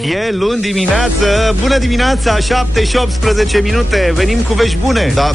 E luni dimineață, bună dimineața, 7 și 18 minute, venim cu vești bune. Da,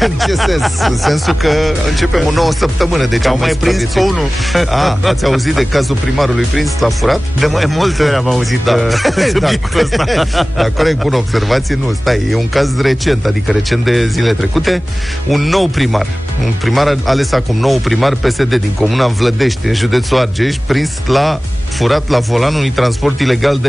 în ce sens? În sensul că începem o nouă săptămână. Deci Că au mai prins pe unul. A, ați auzit de cazul primarului prins la furat? De mai multe ori am auzit Da. uh, subiectul ăsta. Da, corect, bună observație. Nu, stai, e un caz recent, adică recent de zile trecute. Un nou primar, un primar ales acum, nou primar PSD din comuna Vlădești, în județul Argeș, prins la furat la volan unui transport ilegal de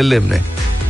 lemne.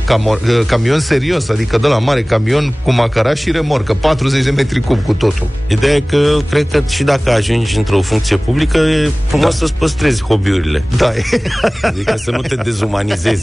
Camo- uh, camion serios, adică de la mare camion cu macara și remorcă, 40 de metri cub cu totul. Ideea e că cred că și dacă ajungi într-o funcție publică, e frumos da. să-ți păstrezi hobby-urile. Da, e. Adică să nu te dezumanizezi.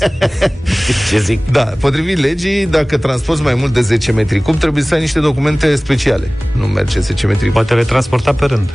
Ce zic? Da, potrivit legii, dacă transporti mai mult de 10 metri cub, trebuie să ai niște documente speciale. Nu merge 10 metri cub. Poate le transporta pe rând.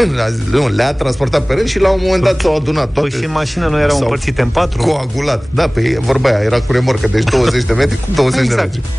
nu, le-a transportat pe rând și la un moment dat s-au adunat toate. Păi și în mașină nu erau S-au împărțite în patru? Coagulat. Da, pe vorba aia, era cu remorcă, deci 20 de metri cu 20 Exact. de metri.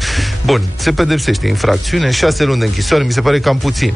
Bun, se pedepsește infracțiune, 6 luni de închisoare, mi se pare cam puțin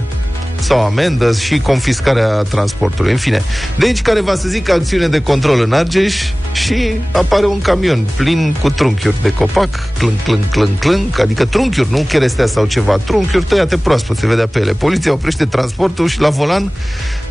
sau amendă și confiscarea transportului. În fine. Deci, care va să zic acțiune de control în Argeș și apare un camion plin cu trunchiuri de copac, clânc, clânc, clânc, clânc, adică trunchiuri, nu cherestea sau ceva, trunchiuri tăiate proaspăt, se vedea pe ele. Poliția oprește transportul și la volan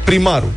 primarul.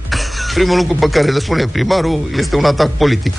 Primul lucru pe care le spune primarul este un atac politic.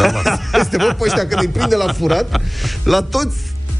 este bă, pe ăștia când îi prinde la furat, la toți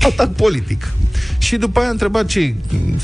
atac politic. Și după aia a întrebat ce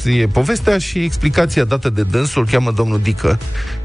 e povestea și explicația dată de dânsul, îl cheamă domnul Dică.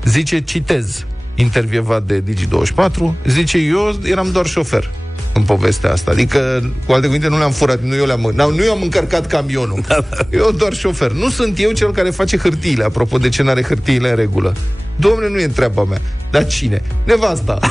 Zice, citez, intervievat de Digi24, zice, eu eram doar șofer în povestea asta. Adică, cu alte cuvinte, nu le-am furat, nu eu le-am, n-am- nu eu am încărcat camionul. Eu doar șofer. Nu sunt eu cel care face hârtiile, apropo de ce n-are hârtiile în regulă. Domne, nu e treaba mea. Dar cine? Nevasta.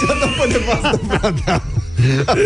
Și a dat pe nevastă, frate.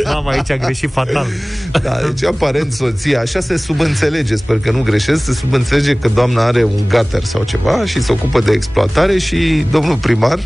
Mama, aici a greșit fatal. Da, deci aparent soția, așa se subînțelege, sper că nu greșesc, se subînțelege că doamna are un gater sau ceva și se ocupă de exploatare și domnul primar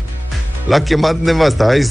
l-a chemat nevasta. Hai,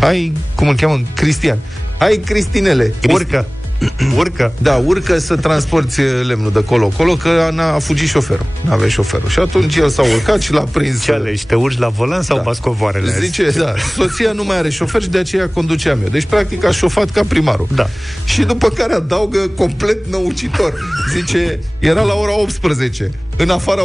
hai cum îl cheamă? Cristian. Hai, Cristinele. Urcă. Urcă. Da, urcă să transporti lemnul de colo-colo, că n-a a fugit șoferul. N-avea șoferul. Și atunci el s-a urcat și l-a prins. Ce alegi? Te urci la volan sau da. bascovoarele? azi? Zice, da, soția nu mai are șofer și de aceea conduceam eu. Deci, practic, a șofat ca primarul. Da. Și după care adaugă complet năucitor. Zice, era la ora 18, în afara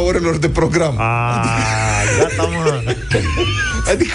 orelor de program. A, gata, mă. Adică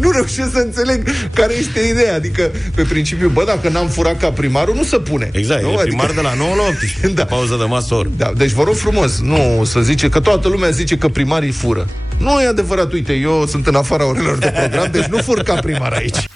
nu reușesc să înțeleg care este ideea. Adică, pe principiu, bă, dacă n-am furat ca primarul, nu se pune. Exact, nu? e primar de la 9 la 18. Da. da. Pauză de masă ori. Da, deci vă rog frumos, nu să zice că toată lumea zice că primarii fură. Nu e adevărat, uite, eu sunt în afara orelor de program, deci nu fur ca primar aici.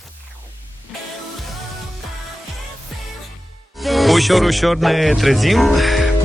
Ușor, ușor ne trezim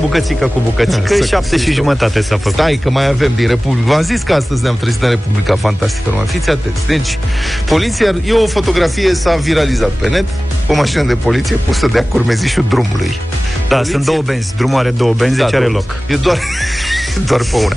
Bucățică cu bucățică Să- Șapte și jumătate s-a făcut Stai că mai avem din Republica. V-am zis că astăzi ne-am trezit în Republica Fantastică. Numai fiți atenți. Deci, poliția, e o fotografie s-a viralizat pe net, o mașină de poliție pusă de-a curmezișul drumului. Da, Poliție- sunt două benzi Drumul are două benzi, deci are două. loc E doar, doar pe una.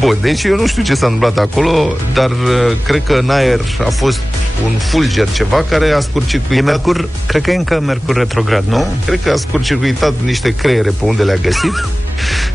Bun, deci eu nu știu ce s-a întâmplat acolo, dar uh, cred că în aer a fost un fulger ceva care a E scurcircuitat Mercur, cred că e încă Mercur retrograd, nu? Cred că a scurcircuitat niște creiere pe unde le-a găsit.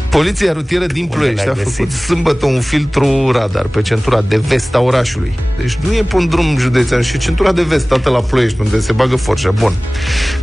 Poliția rutieră din Ploiești le-a a găsit? făcut sâmbătă un filtru radar pe centura de vest a orașului. Deci nu e pe un drum județean, și centura de vest, tată la Ploiești, unde se bagă forșa. Bun.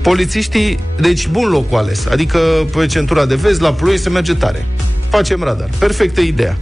Polițiștii, deci bun locul ales. Adică pe centura de vest, la Ploiești se merge tare. Facem radar. Perfectă ideea.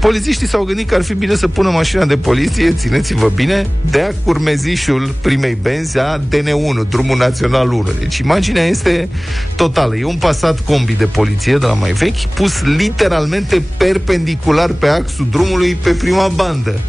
Polițiștii s-au gândit că ar fi bine să pună mașina de poliție, țineți-vă bine, de-a curmezișul primei benzi a DN1, drumul național 1. Deci imaginea este totală. E un pasat combi de poliție de la mai vechi, pus literalmente perpendicular pe axul drumului pe prima bandă.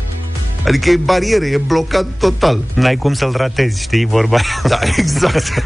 Adică e barieră, e blocat total. N-ai cum să-l ratezi, știi, vorba aia. Da, exact.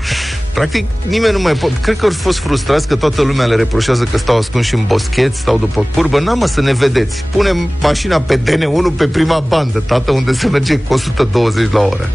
Practic, nimeni nu mai poate. Cred că au fost frustrați că toată lumea le reproșează că stau ascunși în boschet, stau după curbă. N-am mă să ne vedeți. Punem mașina pe DN1 pe prima bandă, tată, unde se merge cu 120 la oră.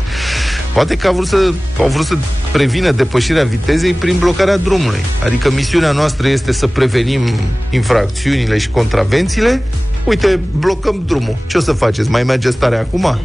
Poate că au vrut să, au vrut să prevină depășirea vitezei prin blocarea drumului. Adică misiunea noastră este să prevenim infracțiunile și contravențiile. Uite, blocăm drumul. Ce o să faceți? Mai mergeți tare acum?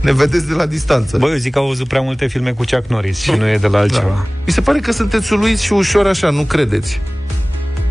Ne vedeți de la distanță. Băi, eu zic că au văzut prea multe filme cu Chuck Norris și nu e de la altceva. Da. Mi se pare că sunteți uluiți și ușor așa, nu credeți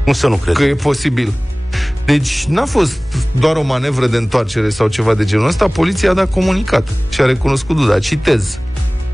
Cum să nu cred? că e posibil. Deci n-a fost doar o manevră de întoarcere sau ceva de genul ăsta, poliția a dat comunicat și a recunoscut Duda. Citez.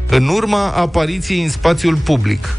în urma apariției în spațiul public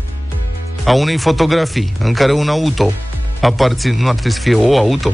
a unei fotografii în care un auto aparțin, nu ar trebui să fie o auto,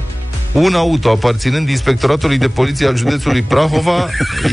un auto aparținând inspectoratului de poliție al județului Prahova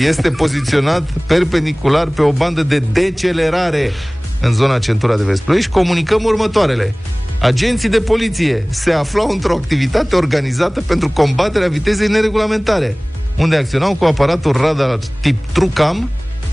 este poziționat perpendicular pe o bandă de decelerare în zona centura de vest Ploiești. Comunicăm următoarele. Agenții de poliție se aflau într-o activitate organizată pentru combaterea vitezei neregulamentare, unde acționau cu aparatul radar tip Trucam,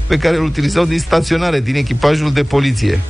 pe care îl utilizau din staționare, din echipajul de poliție.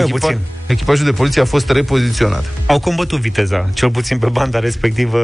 Echipa- echipajul de poliție a fost repoziționat. Au combătut viteza, cel puțin pe banda respectivă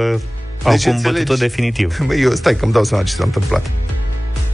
au Deci combătut-o înțelegi? definitiv. Băi, eu stai că îmi dau seama ce s-a întâmplat.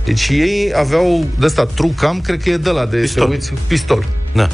Deci ei aveau de ăsta trucam, cred că e de la de Pistol. Te uiți, pistol. Da.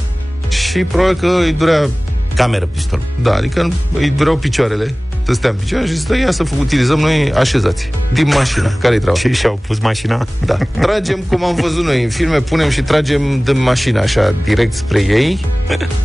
Și probabil că îi durea, Cameră, pistol. da, adică îi dureau picioarele, să stea în picioare și să ia să utilizăm noi așezați din mașină. Care-i treaba? Și și-au pus mașina. Da. Tragem cum am văzut noi în filme, punem și tragem din mașină așa, direct spre ei.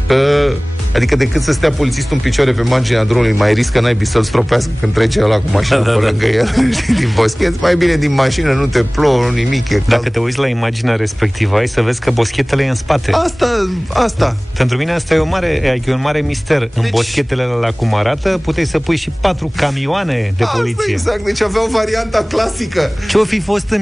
Că, adică decât să stea polițistul în picioare pe marginea drumului, mai riscă naibii să-l stropească când trece ăla cu mașina pe lângă el, știi, din boschet. Mai bine din mașină, nu te plouă, nu nimic, e cald. Dacă te uiți la imaginea respectivă, ai să vezi că boschetele e în spate. Asta, asta. Pentru mine asta e, o mare, adică e un mare mister. Deci... În Deci- boschetele la cum arată, puteai să pui și patru camioane de Asta poliție. exact, deci aveau varianta clasică. Ce-o fi fost în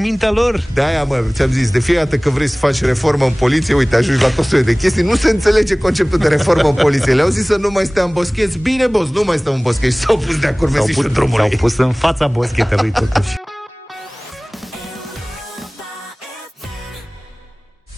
mintea lor? De aia, mă, ți-am zis, de fiecare dată că vrei să faci reformă în poliție, uite, ajungi la tot soiul de chestii, nu se înțelege conceptul de reformă în poliție. Le-au zis să nu mai stea în boscheți. Bine, boss, nu mai stăm în boscheți. S-au pus de acord S-au mesișul pus, drumului. s-au pus în fața boschetelui totuși.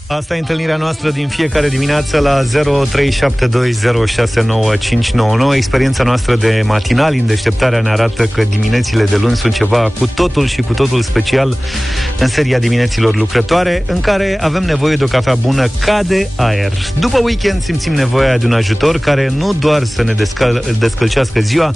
Asta e întâlnirea noastră din fiecare dimineață la 0372069599. Experiența noastră de matinal în deșteptarea ne arată că diminețile de luni sunt ceva cu totul și cu totul special în seria dimineților lucrătoare, în care avem nevoie de o cafea bună ca de aer. După weekend simțim nevoia de un ajutor care nu doar să ne descal- descălcească ziua,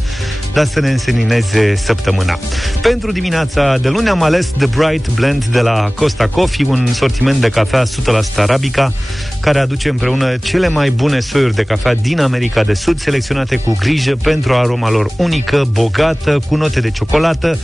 dar să ne însenineze săptămâna. Pentru dimineața de luni am ales The Bright Blend de la Costa Coffee, un sortiment de cafea 100% arabica, care aduce împreună cele mai bune soiuri de cafea din America de Sud, selecționate cu grijă pentru aroma lor unică, bogată, cu note de ciocolată,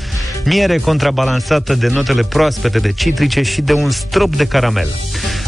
miere contrabalansată de notele proaspete de citrice și de un strop de caramel.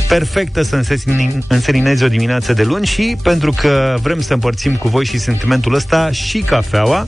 Perfectă să însenin- înseninezi o dimineață de luni și, pentru că vrem să împărțim cu voi și sentimentul ăsta și cafeaua,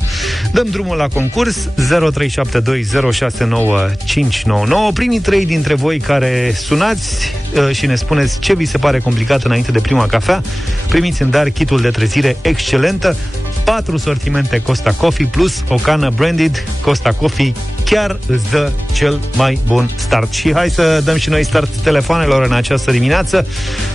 dăm drumul la concurs 0372069599. Primii trei dintre voi care sunați uh, și ne spuneți ce vi se pare complicat înainte de prima cafea, primiți în dar kitul de trezire excelentă, patru sortimente Costa Coffee plus o cană branded Costa Coffee chiar îți dă cel mai bun start. Și hai să dăm și noi start telefoanelor în această dimineață.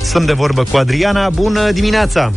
Stăm de vorbă cu Adriana. Bună dimineața!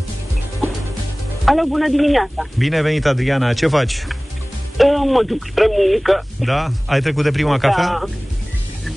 Alo, bună dimineața! Bine venit, Adriana. Ce faci? Eu mă duc spre muncă. Da? Ai trecut de prima cafea?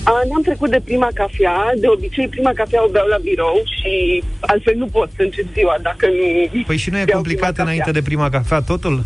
Da. A, n-am trecut de prima cafea. De obicei, prima cafea o beau la birou și altfel nu pot să încep ziua dacă nu... Păi și nu e beau complicat prima înainte cafea. de prima cafea totul?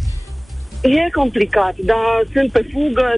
E complicat, dar sunt pe fugă,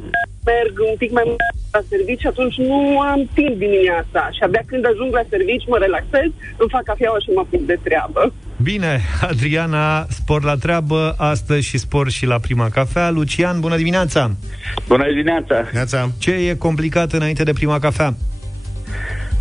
merg un pic mai mult la serviciu, atunci nu am timp dimineața. Și abia când ajung la serviciu, mă relaxez, îmi fac cafeaua și mă apuc de treabă. Bine, Adriana, spor la treabă astăzi și spor și la prima cafea. Lucian, bună dimineața! Bună dimineața! Neața. Ce e complicat înainte de prima cafea?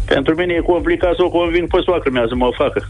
Pentru mine e complicat să o conving pe soacră mea să mă facă.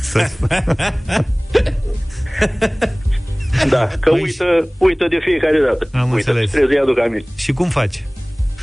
Să... Da, că Păi uită, uită de fiecare dată. Am uită, înțeles. Trebuie să-i aduc aminte. și cum faci?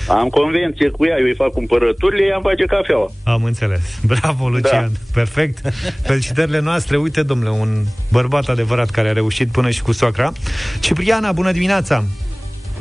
Am convenție cu ea, eu îi fac cumpărăturile, ea îmi face cafeaua. Am înțeles. Bravo, Lucian. Da. Perfect. Felicitările noastre. Uite, domnule, un bărbat adevărat care a reușit până și cu soacra. Cipriana, bună dimineața!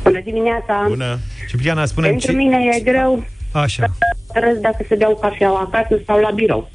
Bună dimineața! Bună. Cipriana, spune Pentru mine e greu Așa. răz dacă se beau cafeaua acasă sau la birou.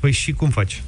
Păi și cum faci?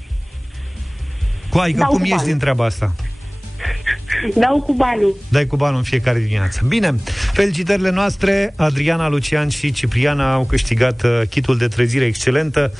Cu, adică Dau cum cu ieși bani. din treaba asta? Dau cu banul. Dai cu banul în fiecare dimineață. Bine, felicitările noastre. Adriana, Lucian și Cipriana au câștigat uh, kitul de trezire excelentă.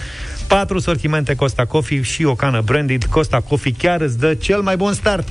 Patru sortimente Costa Coffee și o cană branded. Costa Coffee chiar îți dă cel mai bun start.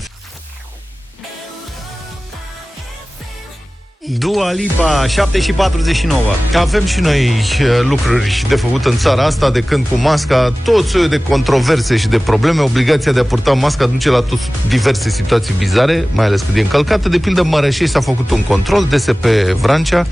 Dua Lipa, 7 și 49. Avem și noi uh, lucruri de făcut în țara asta, de când cu masca, tot soiul de controverse și de probleme. Obligația de a purta masca duce la tot diverse situații bizare, mai ales când e încălcată. De pildă, Mărășei s-a făcut un control, DSP Vrancea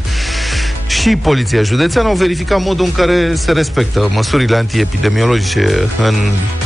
și Poliția Județeană au verificat modul în care se respectă măsurile antiepidemiologice în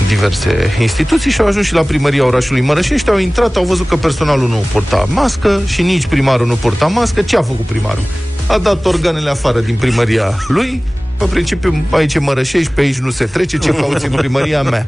diverse instituții și au ajuns și la primăria orașului Mărășești, au intrat, au văzut că personalul nu purta mască și nici primarul nu purta mască. Ce a făcut primarul? A dat organele afară din primăria lui, pe principiu, aici e Mărășești, pe aici nu se trece, ce cauți în primăria mea?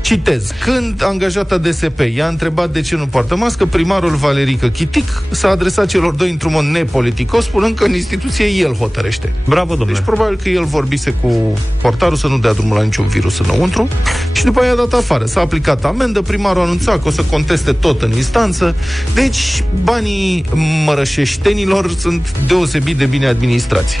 Citez. Când angajata DSP i-a întrebat de ce nu poartă mască, primarul Valerică Chitic s-a adresat celor doi într-un mod nepoliticos, spunând că în instituție el hotărăște. Bravo, domnule. Deci probabil că el vorbise cu portarul să nu dea drumul la niciun virus înăuntru și după aia a dat afară. S-a aplicat amendă, primarul a anunțat că o să conteste tot în instanță. Deci banii mărășeștenilor sunt deosebit de bine administrați.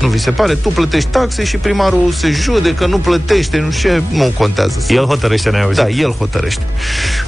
Nu vi se pare? Tu plătești taxe și primarul se judecă, nu plătește, nu știu, nu contează. El hotărăște, ne auzit. Da, el hotărăște.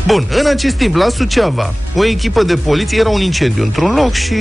Bun, în acest timp, la Suceava, o echipă de poliție, era un incendiu într-un loc și,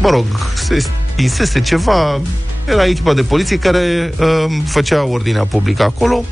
mă rog, se insese ceva, era echipa de poliție care uh, făcea ordinea publică acolo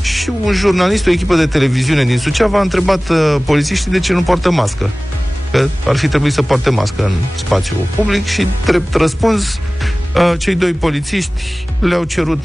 și un jurnalist, o echipă de televiziune din Suceava a întrebat uh, polițiștii de ce nu poartă mască. Că ar fi trebuit să poarte mască în spațiu public și drept răspuns uh, cei doi polițiști le-au cerut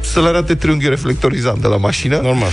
să le arate triunghiul reflectorizant de la mașină. Normal.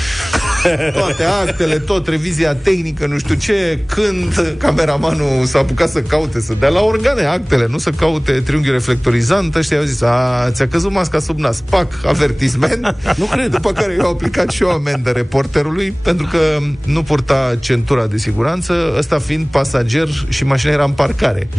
Toate actele, tot revizia tehnică, nu știu ce, când cameramanul s-a apucat să caute, să dea la organe actele, nu să caute triunghiul reflectorizant, ăștia au zis, a, ți-a căzut masca sub nas, pac, avertisment. nu cred. După care eu au aplicat și o amendă reporterului, pentru că nu purta centura de siguranță, ăsta fiind pasager și mașina era în parcare.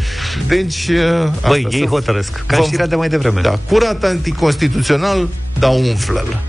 Deci, asta, Băi, ei să- hotărăsc. Ca Vom- știrea de mai devreme. Da, curat anticonstituțional, dar umflă-l.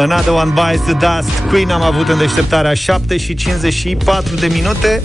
Another One Bites the Dust Queen am avut în deșteptarea 7 și 54 de minute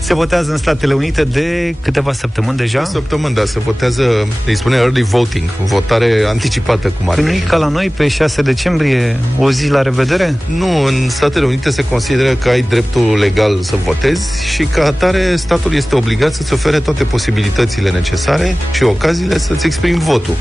Se votează în Statele Unite de câteva săptămâni deja Săptămâni, da, se votează, îi spune early voting, votare anticipată, cum ar Când nu veni. e ca la noi pe 6 decembrie O zi la revedere? Nu, în Statele Unite se consideră că ai dreptul legal să votezi și ca atare statul este obligat să-ți ofere toate posibilitățile necesare și ocaziile să-ți exprimi votul.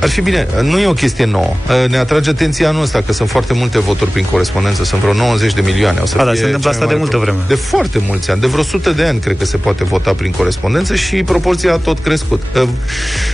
Ar fi bine, nu e o chestie nouă. Ne atrage atenția anul ăsta că sunt foarte multe voturi prin corespondență, sunt vreo 90 de milioane. O să A, da, fie se întâmplă cea asta mai de mare multă pro- vreme. De foarte mulți ani, de vreo 100 de ani cred că se poate vota prin corespondență și proporția a tot crescut. Uh,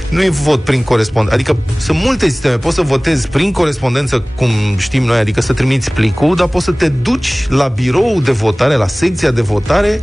Nu e vot prin corespondență, adică sunt multe sisteme, poți să votezi prin corespondență, cum știm noi, adică să trimiți plicul, dar poți să te duci la birou de votare, la secția de votare,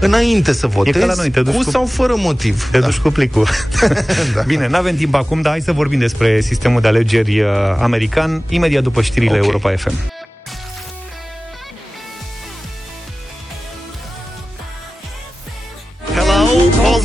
înainte să votezi, la noi, te duci cu cu- sau fără motiv. Te duci cu plicul. Da. Bine, n-avem timp acum, dar hai să vorbim despre sistemul de alegeri uh, american imediat după știrile Ok. Europa FM.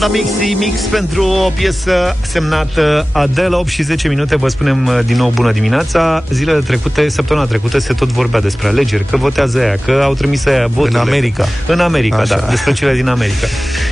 Hello, Paul da Mixi Mix pentru o piesă semnată Adele 8 și 10 minute Vă spunem uh, din nou bună dimineața Zilele trecute, săptămâna trecută Se tot vorbea despre alegeri, că votează aia Că au trimis aia voturile În America. În America, Așa. da, despre cele din America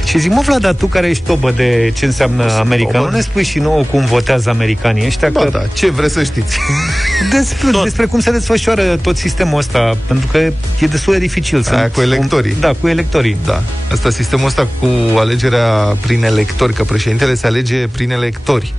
Și zic, mă Vlad, dar tu care ești tobă de ce înseamnă America tobă. Nu ne spui și nouă cum votează americanii ăștia Ba că da, ce vreți să știți? despre, despre cum se desfășoară tot sistemul ăsta Pentru că e destul de dificil Aia Sunt cu electorii. Un, da, cu electorii Da. Asta, sistemul ăsta cu alegerea prin electori, că președintele se alege prin electori.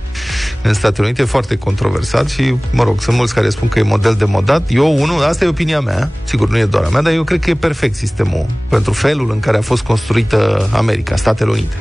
În Statele Unite e foarte controversat și, mă rog, sunt mulți care spun că e model de modat. Eu, unul, asta e opinia mea, sigur, nu e doar a mea, dar eu cred că e perfect sistemul pentru felul în care a fost construită America, Statele Unite.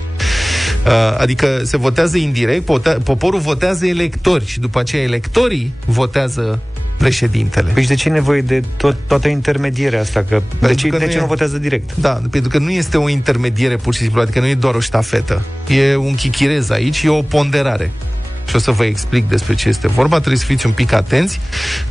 Uh, Adică se votează indirect, pote- poporul votează electori și după aceea electorii votează președintele. Păi și de ce e nevoie de tot, toată intermedierea asta? Că de Pentru ce, că de nu ce e- nu votează direct? Da, pentru că nu este o intermediere pur și simplu, adică nu e doar o ștafetă. E un chichirez aici, e o ponderare. Și o să vă explic despre ce este vorba, trebuie să fiți un pic atenți.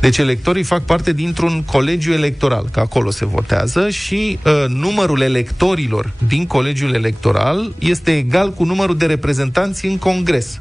Deci electorii fac parte dintr-un colegiu electoral, că acolo se votează și uh, numărul electorilor din colegiul electoral este egal cu numărul de reprezentanți în congres.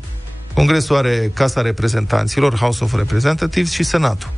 Congresul are Casa Reprezentanților, House of Representatives și Senatul.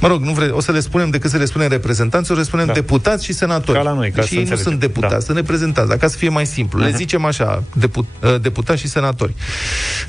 Mă rog, nu vre, o să le spunem decât să le spunem reprezentanți, o le spunem Da. deputați și senatori. Ca la noi, ca și să ei nu înțelegem. sunt deputați, Da. sunt reprezentanți, dar ca să fie mai simplu. Le zicem așa, depu, uh, deputați și senatori.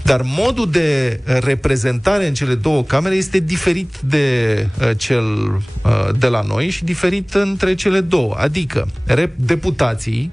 Dar modul de uh, reprezentare în cele două camere este diferit de uh, cel uh, de la noi și diferit între cele două. Adică, rep- deputații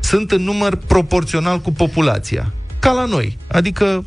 sunt în număr proporțional cu populația. Ca la noi. Adică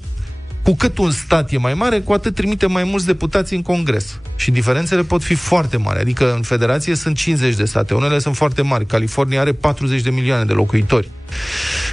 cu cât un stat e mai mare, cu atât trimite mai mulți deputați în Congres. Și diferențele pot fi foarte mari. Adică în federație sunt 50 de state, unele sunt foarte mari. California are 40 de milioane de locuitori.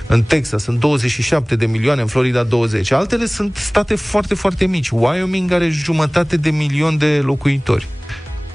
În Texas sunt 27 de milioane, în Florida 20. Altele sunt state foarte, foarte mici. Wyoming are jumătate de milion de locuitori.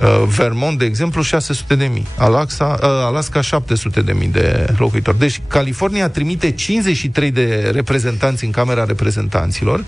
Uh, Vermont, de exemplu, 600 de mii. Alaska, uh, Alaska 700 de mii de locuitori. Deci California trimite 53 de reprezentanți în Camera Reprezentanților,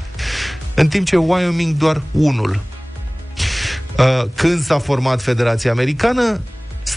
în timp ce Wyoming doar unul. Uh, Când s-a format Federația Americană,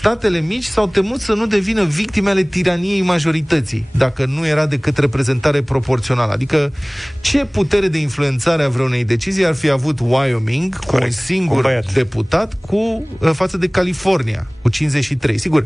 statele mici s-au temut să nu devină victime ale tiraniei majorității, dacă nu era decât reprezentare proporțională. Adică, ce putere de influențare a vreunei decizii ar fi avut Wyoming cu Corect, un singur cu un băiat. deputat cu uh, față de California, cu 53. Sigur,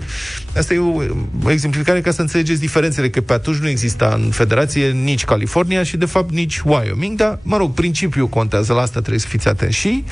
asta e o, o exemplificare ca să înțelegeți diferențele, că pe atunci nu exista în federație nici California și, de fapt, nici Wyoming, dar, mă rog, principiul contează, la asta trebuie să fiți atenți. Și,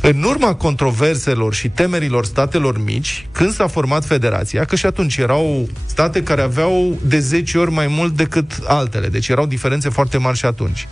în urma controverselor și temerilor statelor mici, când s-a format federația, că și atunci erau state care aveau de 10 ori mai mult decât altele, deci erau diferențe foarte mari și atunci.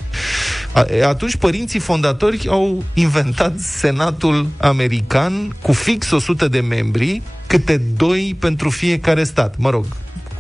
A- e, Atunci părinții fondatori au inventat Senatul American cu fix 100 de membri, câte doi pentru fiecare stat. Mă rog,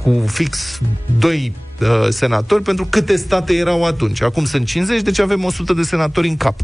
cu fix doi uh, senatori pentru câte state erau atunci. Acum sunt 50, deci avem 100 de senatori în cap.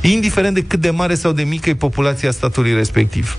Indiferent de cât de mare sau de mică e populația statului respectiv.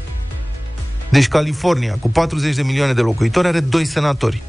Deci California, cu 40 de milioane de locuitori, are doi senatori.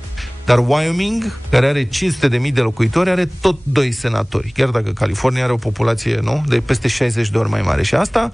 Dar Wyoming, care are 500 de mii de locuitori, are tot doi senatori. Chiar dacă California are o populație, nu, de peste 60 de ori mai mare. Și asta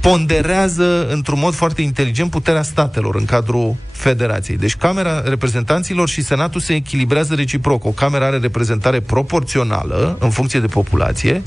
ponderează într-un mod foarte inteligent puterea statelor în cadrul federației. Deci Camera Reprezentanților și Senatul se echilibrează reciproc. O cameră are reprezentare proporțională în funcție de populație,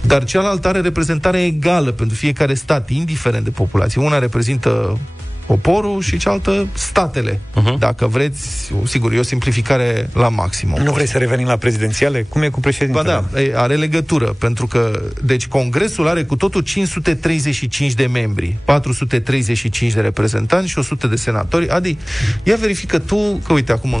dar cealaltă are reprezentare egală pentru fiecare stat, indiferent de populație. Una reprezintă poporul și cealaltă statele. Uh-huh. Dacă vreți, sigur, e o simplificare la maximum. Nu vrei să revenim la prezidențiale? Cum e cu Ba președintele? da, e, are legătură, pentru că, deci, Congresul are cu totul 535 de membri, 435 de reprezentanți și 100 de senatori. Adi, ia verifică tu, că uite, acum mă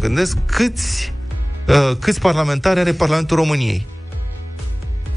gândesc, câți, uh, câți parlamentari are Parlamentul României?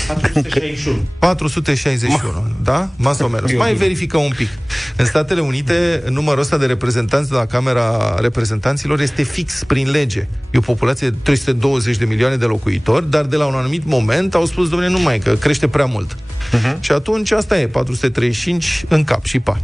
461. 461, da? Mas o menos. Mai verifică un pic. În Statele Unite, numărul ăsta de reprezentanți de la Camera Reprezentanților este fix prin lege. E o populație de 320 de milioane de locuitori, dar de la un anumit moment au spus, domnule, nu mai, că crește prea mult. Uh-huh. Și atunci asta e, 435 în cap și pa.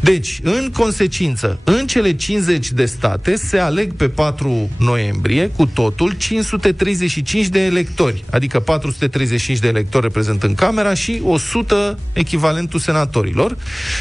Deci, în consecință, în cele 50 de state se aleg pe 4 noiembrie cu totul 535 de electori, adică 435 de electori reprezentând Camera și 100 echivalentul senatorilor.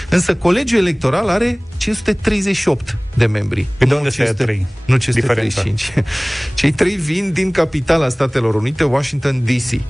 Însă colegiul electoral are 538 de membri. Pe de Nu unde se ia 500 trei? Nu 535. Cei trei vin din capitala Statelor Unite, Washington DC.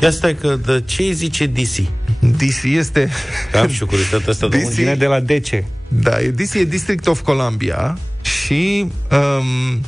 Ia stai că de ce îi zice DC? DC este Că am și eu curiozitatea asta de DC? unde Vine de la DC. Da, e DC e District of Columbia și um,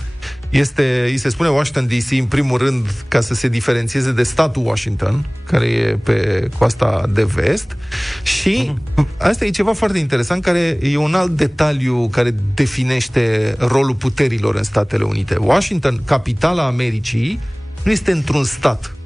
este, îi se spune Washington DC în primul rând ca să se diferențieze de statul Washington, care e pe coasta de vest și asta e ceva foarte interesant care e un alt detaliu care definește rolul puterilor în Statele Unite. Washington, capitala Americii, nu este într-un stat.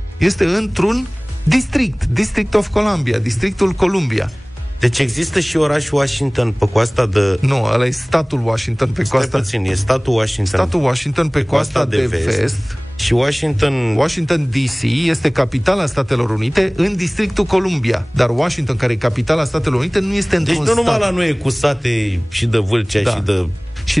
Este într-un district, District of Columbia, Districtul Columbia. Deci există și orașul Washington pe coasta de... Nu, ăla e statul Washington pe Stai coasta puțin, e statul Washington. Statul Washington pe coasta, de, vest. vest. Și Washington... Washington DC este capitala Statelor Unite în districtul Columbia. Dar Washington, care e capitala Statelor Unite, nu este Deci într-un nu numai stat. la noi e cu sate și de Vâlcea Da. și de... Și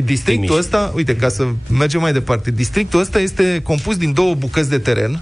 districtul Timiș. ăsta, uite, ca să mergem mai departe, districtul ăsta este compus din două bucăți de teren,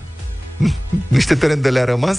niște teren de le-a rămas,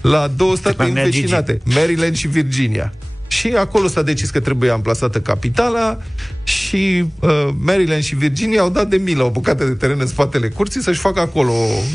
la două state La Nea Gigi. învecinate, Maryland și Virginia. Și acolo s-a decis că trebuie amplasată capitala și uh, Maryland și Virginia au dat de milă o bucată de teren în spatele curții să-și facă acolo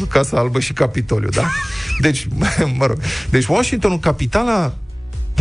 Casa Albă și Capitoliu, da? Deci, mă rog, deci Washingtonul, capitala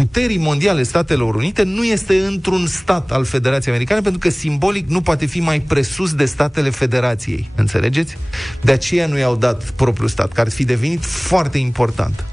puterii mondiale Statelor Unite nu este într-un stat al Federației Americane, pentru că simbolic nu poate fi mai presus de statele Federației. Înțelegeți? De aceea nu i-au dat propriul stat, care ar fi devenit foarte important.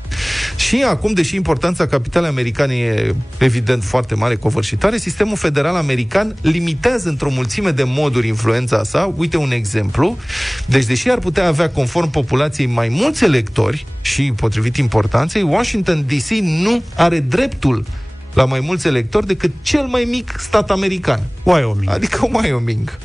Și acum, deși importanța capitalei americane e evident foarte mare, covârșitoare, sistemul federal american limitează într-o mulțime de moduri influența sa. Uite un exemplu. Deci, deși ar putea avea, conform populației, mai mulți electori și potrivit importanței, Washington DC nu are dreptul la mai mulți electori decât cel mai mic stat american. Wyoming. Adică Wyoming.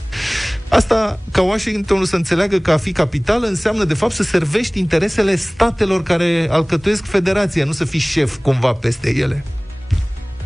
Asta, ca Washingtonul să înțeleagă că a fi capitală înseamnă, de fapt, să servești interesele statelor care alcătuiesc federația, nu să fii șef cumva peste ele.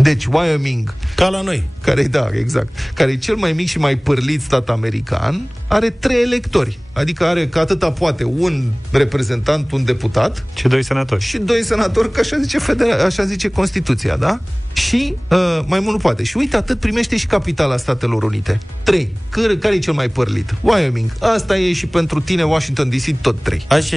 Deci, Wyoming, Ca la noi. care da, exact, care e cel mai mic și mai pârlit stat american, are trei electori. Adică are că atâta poate un reprezentant, un deputat Și doi senatori. și doi senatori, că așa zice, federa- așa zice Constituția, da? Și uh, mai mult nu poate. Și uite, atât primește și capitala Statelor Unite. Trei. Care, care e cel mai părlit? Wyoming. Asta e și pentru tine, Washington DC, tot trei. Așa,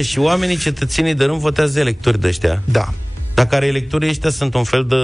și oamenii, cetățenii de rând, votează electori de ăștia. Da. Dar care electorii ăștia sunt un fel de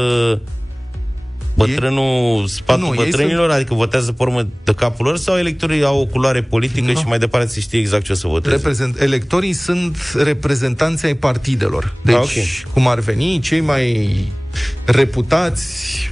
bătrânul, spatul Nu, ei bătrânilor, adică votează pe urmă de capul lor, sau electorii au o culoare politică Nu. și mai departe se știe exact ce o să voteze? Reprezent, electorii sunt reprezentanții ai partidelor. Deci, Ah, ok. cum ar veni, cei mai reputați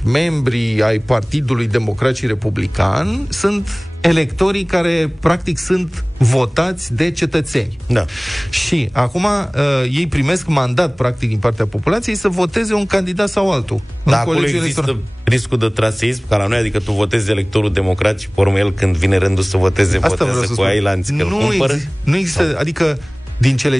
membri ai Partidului Democrat și Republican sunt electorii care, practic, sunt votați de cetățeni. Da. Și acum uh, ei primesc mandat, practic, din partea populației să voteze un candidat sau altul. în Dar acolo colegiul există electoral. riscul de traseism, ca la noi, adică tu votezi electorul democrat și pe urmă el, când vine rândul să voteze, Asta vreau votează să cu spun. ai lanț, că nu, cumpără. exi- nu există, adică din cele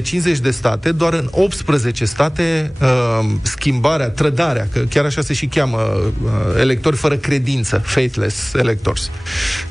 50 de state, doar în 18 state uh, schimbarea, trădarea, că chiar așa se și cheamă uh, electori fără credință, faithless electors.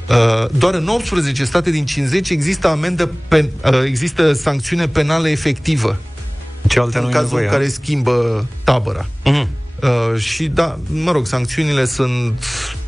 Uh, doar în 18 state din 50 există amendă, pen, uh, există sancțiune penală efectivă Ce alte nu în e cazul nevoie, în care schimbă tabăra. Mhm. Uh, și da, mă rog, sancțiunile sunt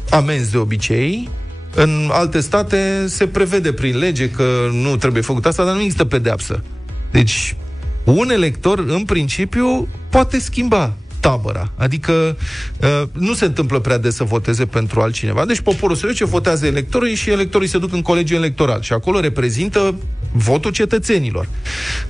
amenzi de obicei. În alte state se prevede prin lege că nu trebuie făcut asta, dar nu există pedeapsă. Deci, un elector, în principiu, poate schimba tabăra. Adică uh, nu se întâmplă prea des să voteze pentru altcineva. Deci poporul se duce, votează electorii și electorii se duc în colegiul electoral. Și acolo reprezintă votul cetățenilor.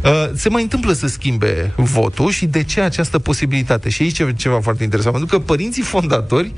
Uh, se mai întâmplă să schimbe votul și de ce această posibilitate? Și aici e ceva foarte interesant, pentru că părinții fondatori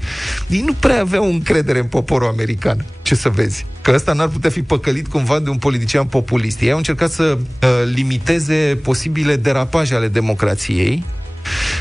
ei nu prea aveau încredere în poporul american. Ce să vezi? Că ăsta n-ar putea fi păcălit cumva de un politician populist. Ei au încercat să uh, limiteze posibile derapaje ale democrației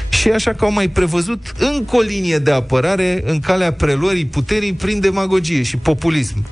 și așa că au mai prevăzut încă o linie de apărare în calea preluării puterii prin demagogie și populism.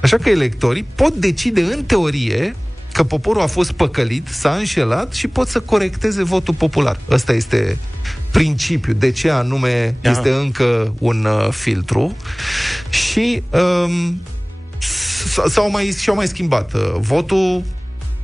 Așa că electorii pot decide în teorie că poporul a fost păcălit, s-a înșelat și pot să corecteze votul popular. Ăsta este principiul. De ce anume Aha. este încă un uh, filtru. Și um, s- s-au mai, și-au mai schimbat uh, votul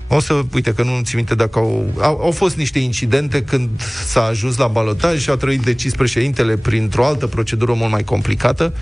o să, uite că nu țin minte dacă au, au, au fost niște incidente când s-a ajuns la balotaj și a trebuit decis președintele printr-o altă procedură mult mai complicată,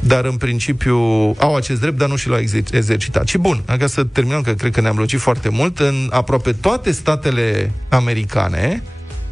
dar în principiu au acest drept, dar nu și l-au exer- exercitat. Și bun, ca să terminăm, că cred că ne-am lungit foarte mult, în aproape toate statele americane,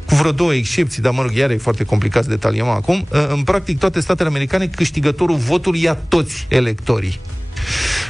cu vreo două excepții, dar mă rog, iar e foarte complicat să detaliem acum, în practic toate statele americane, câștigătorul votului ia toți electorii.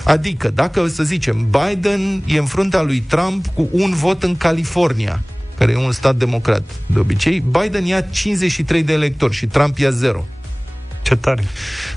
Adică, dacă să zicem, Biden e în fruntea lui Trump cu un vot în California, care e un stat democrat de obicei, Biden ia 53 de electori și Trump ia 0. Ce tare.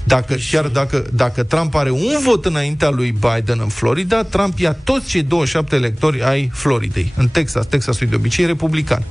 Dacă, chiar dacă, dacă Trump are un vot înaintea lui Biden în Florida, Trump ia toți cei 27 electori ai Floridei. În Texas, Texasul e de obicei republican.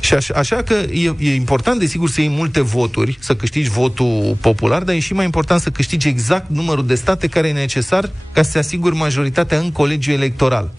Și așa, așa că e, e important, desigur, să iei multe voturi, să câștigi votul popular, dar e și mai important să câștigi exact numărul de state care e necesar ca să se asiguri majoritatea în colegiul electoral.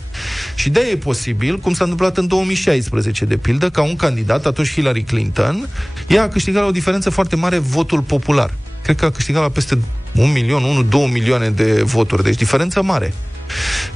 Și de e posibil, cum s-a întâmplat în 2016, de pildă, ca un candidat, atunci Hillary Clinton, ea a câștigat la o diferență foarte mare votul popular. Cred că a câștigat la peste un milion, 1, 2 milioane de voturi, deci diferență mare.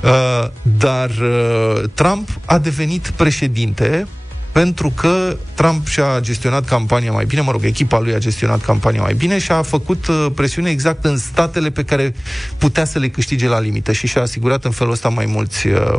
Uh, dar uh, Trump a devenit președinte pentru că Trump și-a gestionat campania mai bine, mă rog, echipa lui a gestionat campania mai bine și a făcut uh, presiune exact în statele pe care putea să le câștige la limită și și-a asigurat în felul ăsta mai mulți, uh,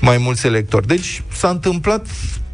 mai mulți electori. Deci s-a întâmplat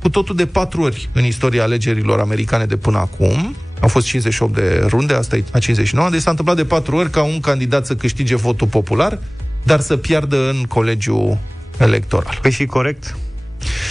cu totul de patru ori în istoria alegerilor americane de până acum. Au fost 58 de runde, asta e a 59, deci s-a întâmplat de patru ori ca un candidat să câștige votul popular, dar să piardă în colegiul electoral. Păi și corect?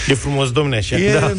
E frumos, domne, așa. E, Da.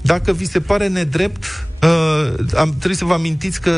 Dacă vi se pare nedrept, uh, am, trebuie să vă amintiți că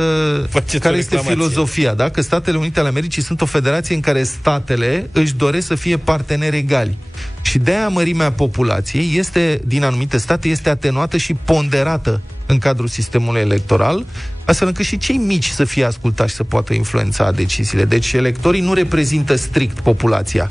Faceți care o este reclamație. filozofia, da? Că Statele Unite ale Americii sunt o federație în care statele își doresc să fie parteneri egali. Și de aia mărimea populației este, din anumite state, este atenuată și ponderată în cadrul sistemului electoral, astfel încât și cei mici să fie ascultați și să poată influența deciziile. Deci electorii nu reprezintă strict populația.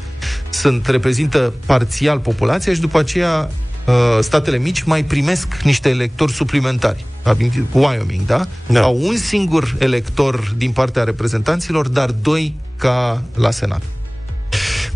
Sunt, reprezintă parțial populația și după aceea uh, statele mici mai primesc niște electori suplimentari. Aminti- Wyoming, da? Da. Au un singur elector din partea reprezentanților, dar doi ca la Senat.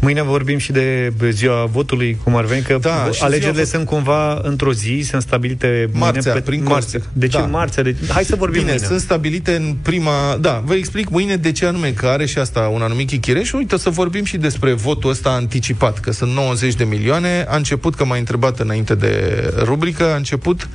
Mâine vorbim și de ziua votului, cum ar veni, că Da, vo- și alegerile ziua sunt cumva într-o zi, sunt stabilite Marțea, mâine prin marțea. Corsica. Deci Da. în marțea. Deci, hai să vorbim Bine, mâine. sunt stabilite în prima... Da, vă explic mâine de ce anume, că are și asta un anumit chichire și uite, o să vorbim și despre votul ăsta anticipat, că sunt 90 de milioane. A început, că m-a întrebat înainte de rubrică, a început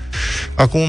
acum...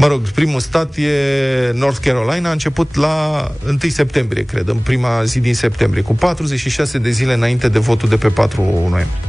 Mă rog, primul stat e North Carolina, a început la 1 septembrie, cred, în prima zi din septembrie, cu 46 de zile înainte de votul de pe 4 noiembrie.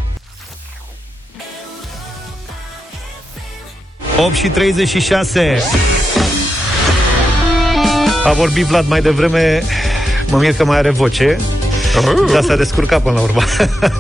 8 și 36. A vorbit Vlad mai devreme, mă mir că mai are voce, dar s-a descurcat până la urmă.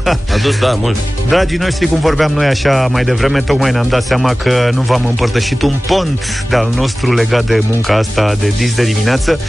A dus, da, mult. Dragii noștri, cum vorbeam noi așa mai devreme, tocmai ne-am dat seama că nu v-am împărtășit un pont de-al nostru legat de munca asta de dis de dimineață.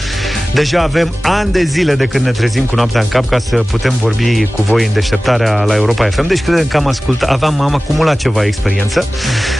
Deja avem ani de zile de când ne trezim cu noaptea în cap ca să putem vorbi cu voi în deșteptarea la Europa FM. Deci credem că am ascultat, aveam, am acumulat ceva experiență.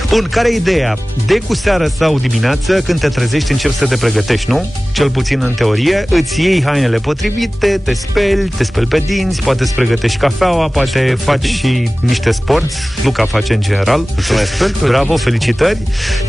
Bun, care e ideea? De cu seară sau dimineață, când te trezești, începi să te pregătești, nu? Cel puțin în teorie, îți iei hainele potrivite, te speli, te speli pe dinți, poate îți pregătești cafeaua, poate faci și niște sport. Luca face în general. Mulțumesc. Bravo, felicitări.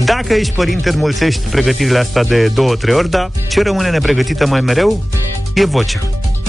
Dacă ești părinte, înmulțești pregătirile astea de două, trei ori, dar ce rămâne nepregătită mai mereu e vocea.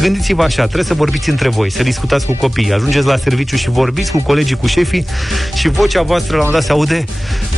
Gândiți-vă așa, trebuie să vorbiți între voi, să discutați cu copiii, ajungeți la serviciu și vorbiți cu colegii, cu șefii și vocea voastră la un moment dat se aude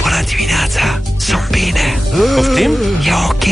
Bună dimineața, sunt bine. Poftim? E ok,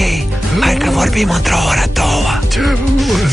hai că vorbim într-o oră, două.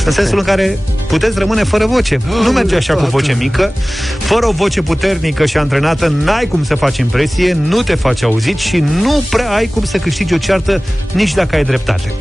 În sensul în care puteți rămâne fără voce. Nu merge așa cu voce mică. Fără o voce puternică și antrenată N-ai cum să faci impresie, nu te faci auzit Și nu prea ai cum să câștigi o ceartă Nici dacă ai dreptate.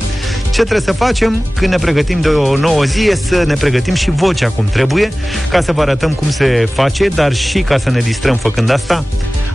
Ce trebuie să facem când ne pregătim de o nouă zi E să ne pregătim și vocea cum trebuie Ca să vă arătăm cum se face Dar și ca să ne distrăm făcând asta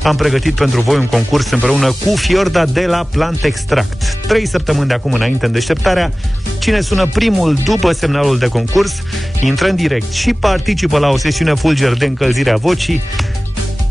am pregătit pentru voi un concurs împreună cu Fiorda de la Plant Extract. Trei săptămâni de acum înainte în deșteptarea, cine sună primul după semnalul de concurs, intră în direct și participă la o sesiune fulger de încălzire a vocii,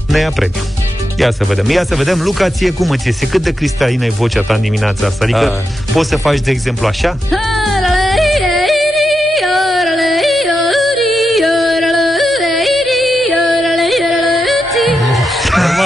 ne ia premiu. Ia să vedem. Ia să vedem, Luca, ție cum îți iese? Cât de cristalină e vocea ta în dimineața asta? Adică A. poți să faci, de exemplu, așa? Normal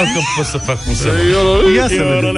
că pot să fac cum să Ia să vedem.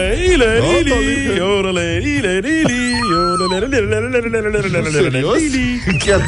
Serios? Chiar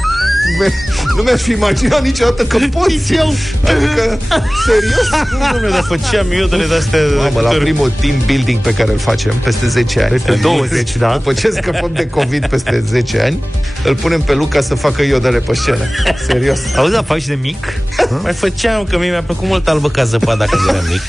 nu mi-aș fi imaginat niciodată că poți eu. Adică, serios? Dom'le, dar făceam iodele de-astea Mamă, la primul team building pe care îl facem peste 10 ani Peste 20, da. După ce scăpăm de COVID peste 10 ani Îl punem pe Luca să facă iodele pe scenă Serios Auzi, dar faci de mic? Mai făceam, că mie mi-a plăcut mult albă ca zăpada când eram mic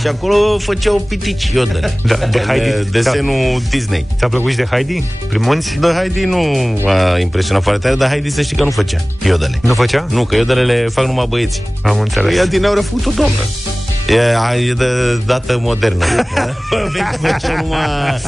Și acolo făceau pitici iodele Da, de Heidi. Desenul Disney Ți-a plăcut și de Heidi? Primunți? Dar Heidi nu a impresionat foarte tare Dar Heidi să știi că nu făcea iodele Nu făcea? Nu, că iodelele le fac numai băieții Am înțeles. Ea din aur a făcut o doamnă E, a- e de dată modernă Vechi făcea numai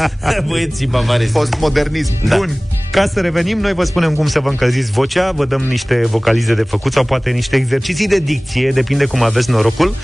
băieții bavarezi Postmodernism Da. Bun. Ca să revenim, noi vă spunem cum să vă încălziți vocea, vă dăm niște vocalize de făcut sau poate niște exerciții de dicție, depinde cum aveți norocul.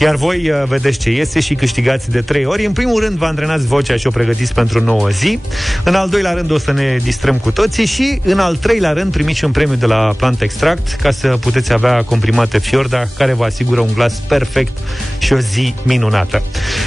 Iar voi uh, vedeți ce iese și câștigați de trei ori. În primul rând vă antrenați vocea și o pregătiți pentru nouă zi. În al doilea rând o să ne distrăm cu toții și în al treilea rând primiți un premiu de la Plant Extract ca să puteți avea comprimate Fiorda care vă asigură un glas perfect și o zi minunată.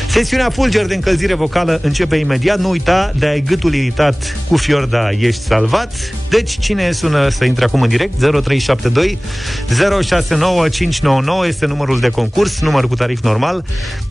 Sesiunea Fulger de încălzire vocală începe imediat. Nu uita, de ai gâtul iritat cu Fiorda ieși ești salvat. Deci, cine sună să intre acum în direct? 0372 069599 este numărul de concurs, număr cu tarif normal.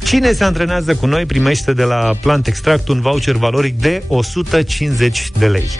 Cine se antrenează cu noi primește de la Plant Extract un voucher valoric de 150 de lei.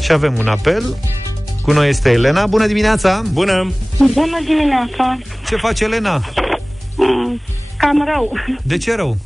Și avem un apel. Cu noi este Elena. Bună dimineața! Bună! Bună dimineața! Ce face Elena? Mm, Cam rău. De ce rău?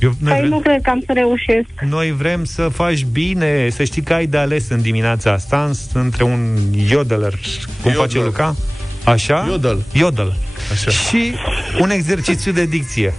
Eu, noi, Păi nu vrem, cred că am să reușesc. noi vrem să faci bine, să știi că ai de ales în dimineața asta între un yodeler, cum Yodel. face Luca, așa? Yodel. Yodel. Așa. Și un exercițiu de dicție.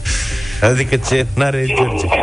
Adică ce n-are exercițiu.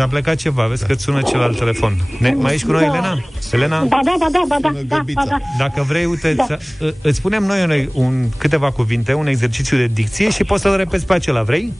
Ți-a plecat ceva, vezi că îți sună cel al telefon. Ne, mai ești cu noi, Da. Elena? Elena? Ba da, ba da, ba da, Bună, da, Găbița. ba da. Dacă vrei, uite, da. să, îți spunem noi un, un, câteva cuvinte, un exercițiu de dicție și poți să-l repeți pe acela, vrei?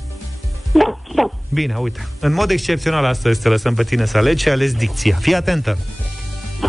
Da, da. Bine, uite. În mod excepțional astăzi te lăsăm pe tine să alegi și ales dicția. Fii atentă.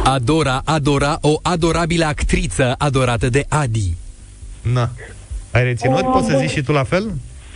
Adora adora o adorabilă actriță adorată de Adi. Na. Ai reținut? Poți să zici și tu la fel?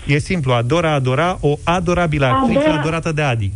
E simplu. Adora, adora o adorabilă actriță Adora. adorată de Adi.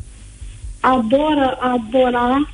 Adoră, adora,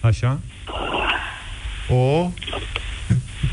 Așa? O,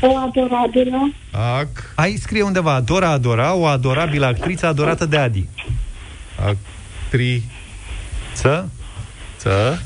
o adorabilă, ac, Ai scrie undeva Adora, adora o adorabilă actriță adorată de Adi. actriță, Să?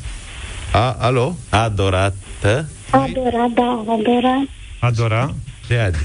a, alo? Adorată adora, da, adora, Adora. de Adi.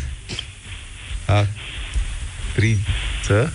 Actriță,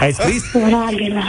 Ai scris? adorabilă.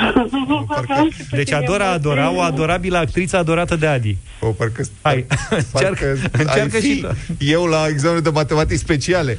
Deci adora, adora o adorabilă actriță adorată de Adi. o, parcă... Hai, Parcă încearcă, ai încearcă fi și tu. eu la examenul de matematici speciale.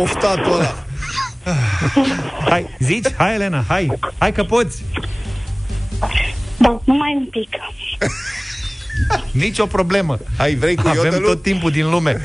Oftatul ăla. Hai, zici? Hai, Elena, hai. Hai că poți. Da, numai un pic. Nici o problemă. Hai, vrei cu Avem iodelul? tot timpul din lume.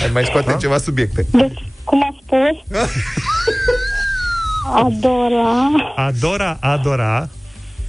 Hai, mai scoatem ceva subiecte. Deci, cum a spus? Adora, Adora, adora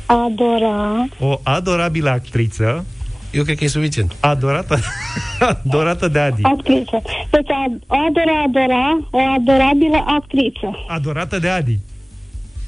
adora, o adorabilă actriță Eu cred că e suficient. adorată, adorată de Adi. actriță. Deci, ad- adora, adora, o adorabilă actriță. Adorată de Adi.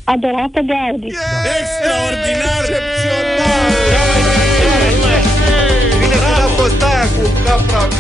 Adorată de Adi. Extraordinar! Bine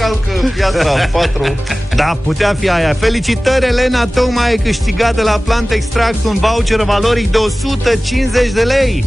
calcă piatra în patru. Da, putea fi aia. Felicitări, Elena, tocmai ai câștigat de la Plant Extract un voucher valoric de 150 de lei.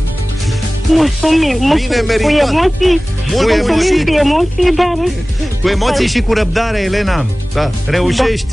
Mulțumim, mulțumim. Cu meritat. emoții, Mult mulțumim emoții. cu emoții, dar... Cu emoții și cu răbdare, Elena. Da. Reușești.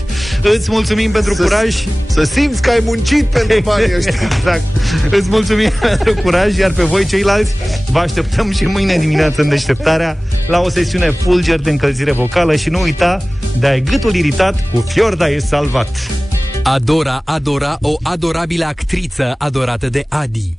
Îți mulțumim pentru Să- curaj. Să simți că ai muncit pentru banii ăștia. Exact. Îți mulțumim pentru curaj, iar pe voi ceilalți vă așteptăm și mâine dimineață în deșteptarea la o sesiune fulger de încălzire vocală și nu uita de ai gâtul iritat cu Fiorda e salvat. Adora adora o adorabilă actriță adorată de Adi.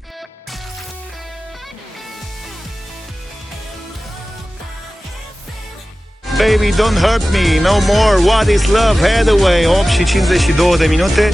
Baby, don't hurt me, no more, what is love, Hathaway. 8 și 52 de minute.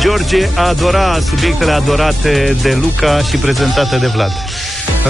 George adora subiectele adorate de Luca și prezentate de Vlad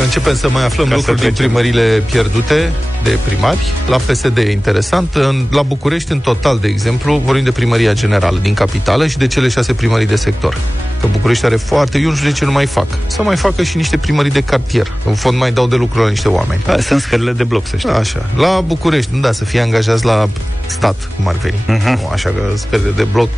Începem să mai aflăm Ca să lucruri din trecem. primările pierdute de primari. La PSD e interesant. În, la București, în total, de exemplu, vorbim de primăria generală din capitală și de cele șase primării de sector. Că București are foarte... Eu nu știu de ce nu mai fac. Să mai facă și niște primării de cartier. În fond mai dau de lucru la niște oameni. da, Sunt scările de bloc, să știi Așa. La București, nu da, să fie angajați la stat, cum ar veni. Uh-huh. Nu așa că scările de bloc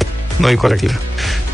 noi corect.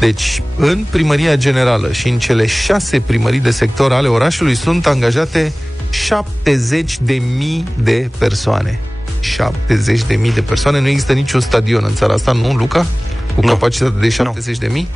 Deci, în primăria generală și în cele șase primării de sector ale orașului sunt angajate 70 de mii de persoane. 70 de mii de persoane. Nu există niciun stadion în țara asta, nu, Luca? Cu Nu. capacitate de 70 de mii?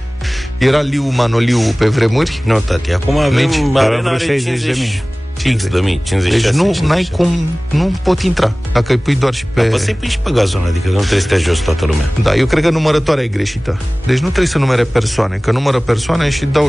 Era Liu Manoliu pe vremuri. Nu, tati, acum avem Nici. Nici, Avem arena vreo are 60 de mii. 50 de mii, 56, Deci nu 57. ai cum, nu pot intra. Dacă îi pui doar și pe... Păi să-i pui și pe gazon, adică nu trebuie să stea jos toată lumea. Da, eu cred că numărătoarea e greșită. Deci nu trebuie să numere persoane, că numără persoane și dau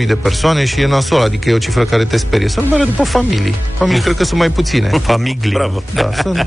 70.000 de persoane și e nasol, adică e o cifră care te sperie. Să numere după familii. Familii cred că sunt mai puține. Famigli Bravo. Da, sunt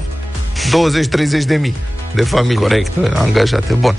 20-30 de mii de familii Corect. angajate. Bun.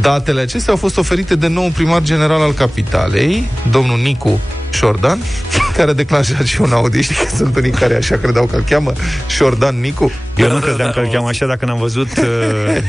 Datele acestea au fost oferite de nou primar general al capitalei, domnul Nicu Șordan, care a declanșat și un Audi. Știi că sunt unii care așa credeau că îl cheamă Șordan Nicu. Eu Da, nu da, credeam da, că îl am cheamă așa Dacă n-am văzut uh,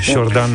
Șordan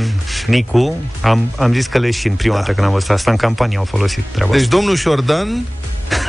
Nicu am, am zis că leșin prima dată când am văzut asta În campanie au folosit treaba Deci asta domnul Șordan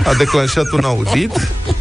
a declanșat un audit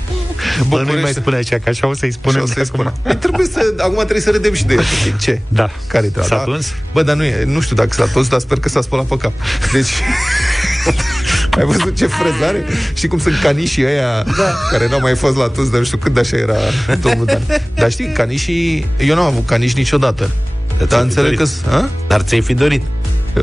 Bă, nu București- mai spune așa, că așa o să-i spunem. Așa o de să-i acum. spun. Păi trebuie să, acum trebuie să râdem și de el. Ce? Da. Care-i treaba? S-a Da? tuns? Bă, dar nu e, nu știu dacă s-a tuns, dar sper că s-a spălat pe cap. Deci... Ai văzut ce frezare? Știi cum sunt canișii ăia da. care n-au mai fost la tuns, dar nu știu când așa era domnul Dan. Dar știi, canișii... Eu n-am avut caniși niciodată. Dar ți-ai fi înțeleg că... dorit. A? Dar ți-ai fi dorit.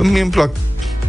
Mie îmi plac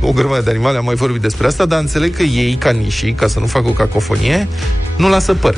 o grămadă de animale, am mai vorbit despre asta, dar înțeleg că ei, canișii, ca să nu facă o cacofonie, nu lasă păr.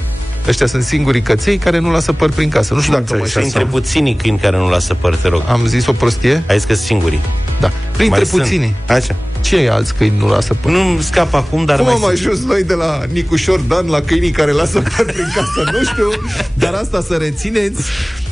Ăștia sunt singurii căței care nu lasă păr prin casă. Nu știu dacă mă Și între înșel. puținii câini care nu lasă păr, te rog. Am zis o prostie? Ai zis că sunt singurii. Da. Printre Mai sunt. puținii. Așa. Ce alți câini nu lasă păr? Nu scap acum, dar Cum mai am sunt. ajuns noi de la Nicușor Dan la câinii care lasă păr prin casă? Nu știu, dar asta să rețineți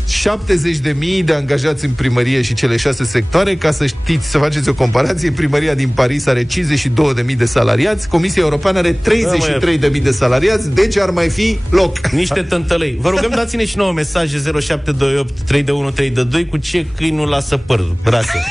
70 de mii de angajați în primărie și cele șase sectoare, ca să știți, să faceți o comparație, primăria din Paris are 52 de mii de salariați, Comisia Europeană are 33 de mii de salariați, deci ar mai fi loc. Niște tântălăi. Vă rugăm, dați-ne și nouă mesaje 0728 321 322 cu ce câini nu lasă păr, rase.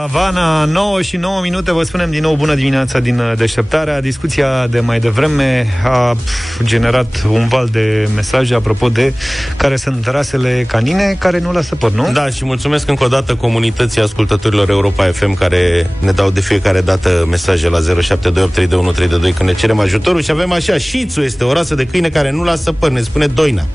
Havana, 9 și 9 minute, vă spunem din nou bună dimineața din uh, deșteptarea. Discuția de mai devreme a pf, generat un val de mesaje apropo de care sunt rasele canine care nu lasă păr, nu? Da, și mulțumesc încă o dată comunității ascultătorilor Europa FM care ne dau de fiecare dată mesaje la 07283132 când ne cerem ajutorul și avem așa, Shizu este o rasă de câine care nu lasă păr, ne spune Doina.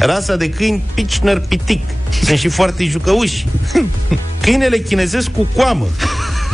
Rasa de câini Pichner Pitic. Sunt și foarte jucăuși. Câinele chinezesc cu coamă.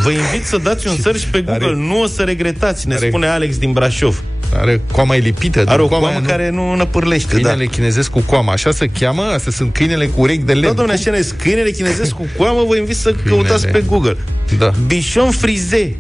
Vă invit să dați un search pe Google, Are- nu o să regretați, ne Are- spune Alex din Brașov. Are coama e lipită. Are din o coamă aia nu- care nu năpârlește, da. Câinele chinezesc cu coama, așa se cheamă? Astea sunt câinele cu urechi de lemn. Da, domnule, așa ne câinele chinezesc cu coamă, vă invit să căutați pe Google. Da. Bișon frize,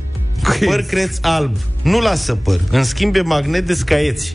păr creț alb. Nu lasă păr. În schimb, e magnet de scaieți.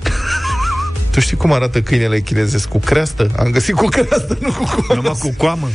Tu știi cum arată câinele chinezesc? Cu creastă? Am găsit cu creastă, nu cu coamă. Numai cu coamă.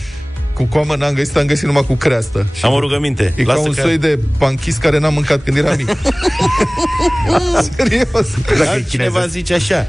Cu coamă n-am găsit, am găsit numai cu creastă. Și Am o rugăminte. E ca un că- soi de panchis care n-am mâncat când eram mic. Serios. Dacă e Altcineva chinezesc. zice așa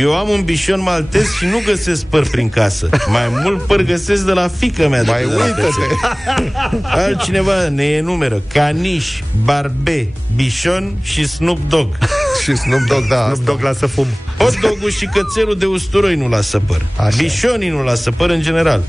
Eu am un bișon maltez și nu găsesc păr prin casă Mai mult păr găsesc de la fică mea Mai decât de la cățel. uită-te. Altcineva ne enumeră Caniș, barbe, bișon și Snoop Dogg Și Snoop Dogg, da. Nu asta. dog lasă fum. Hot dog și cățelul de usturoi nu lasă păr. Așa. Bișonii nu lasă păr în general.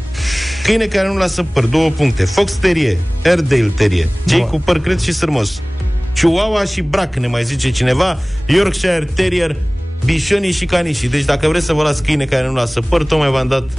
Câine care nu lasă păr, două puncte. Fox Terrier, Airedale Terrier, cei cu păr creț și sârmos. Chihuahua și brac, ne mai zice cineva, Yorkshire Terrier, bișonii și canișii. Deci dacă vreți să vă las câine care nu lasă păr, tocmai v-am dat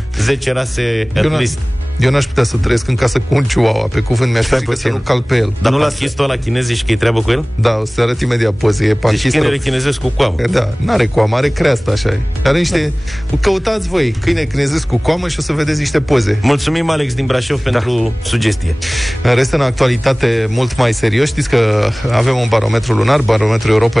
10 rase Eu at n- least. Eu n-aș putea să trăiesc în casă cu un chihuahua, pe cuvânt mi-aș Stai zice că să puțin. nu cal pe el. Dar Nu nu lasă- panchistul ăla chinez și că-i treabă cu el? Da, o să arăt imediat poze. E Deci panchist câinele rău. chinezesc cu coamă. Da, n-are coamă, are creastă, așa e. Are niște... Căutați voi câine chinezesc cu coamă și o să vedeți niște poze. Mulțumim, Alex din Brașov, pentru sugestie. În rest, în actualitate, mult mai serios, știți că avem un barometru lunar, barometru Europa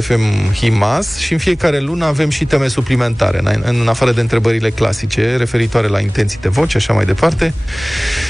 FM HIMAS și în fiecare lună avem și teme suplimentare, în, în afară de întrebările clasice, referitoare la intenții de voce, așa mai departe.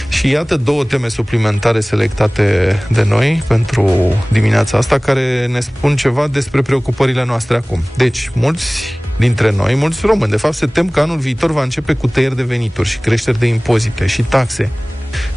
Și iată două teme suplimentare selectate de noi pentru dimineața asta, care ne spun ceva despre preocupările noastre acum. Deci, mulți dintre noi, mulți români, de fapt, se tem că anul viitor va începe cu tăieri de venituri și creșteri de impozite și taxe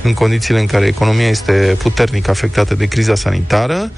în condițiile în care economia este puternic afectată de criza sanitară.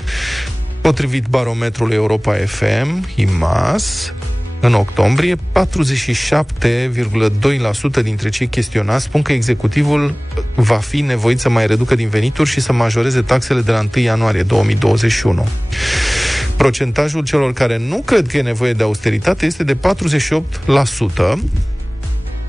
Potrivit barometrului Europa FM, IMAS, în octombrie, 47,2% dintre cei chestionați spun că executivul va fi nevoit să mai reducă din venituri și să majoreze taxele de la 1 ianuarie 2021. Procentajul celor care nu cred că e nevoie de austeritate este de 48%,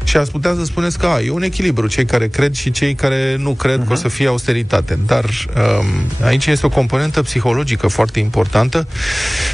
și ați putea să spuneți că a, e un echilibru, cei care cred și cei care nu cred uh-huh. că o să fie austeritate. Dar um, aici este o componentă psihologică foarte importantă.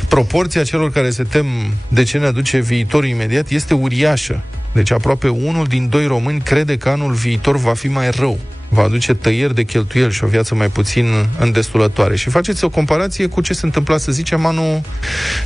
Proporția celor care se tem de ce ne aduce viitorul imediat este uriașă. Deci aproape unul din doi români crede că anul viitor va fi mai rău va aduce tăieri de cheltuieli și o viață mai puțin îndestulătoare. Și faceți o comparație cu ce se întâmpla, să zicem, anul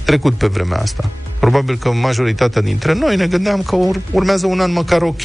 trecut pe vremea asta. Probabil că majoritatea dintre noi ne gândeam că ur- urmează un an măcar ok.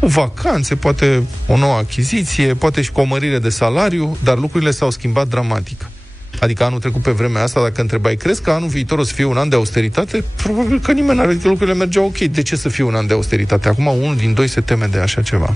Cu vacanțe, poate o nouă achiziție, poate și cu o mărire de salariu, dar lucrurile s-au schimbat dramatic. Adică anul trecut pe vremea asta, dacă întrebai, crezi că anul viitor o să fie un an de austeritate? Probabil că nimeni n-are că lucrurile mergeau ok. De ce să fie un an de austeritate? Acum unul din doi se teme de așa ceva.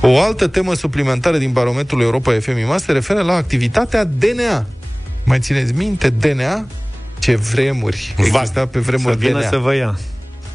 O altă temă suplimentară din barometrul Europa FM IMA se referă la activitatea DNA. Mai țineți minte? DNA? Ce vremuri. Exista pe Să vremuri vină DNA. să vă ia.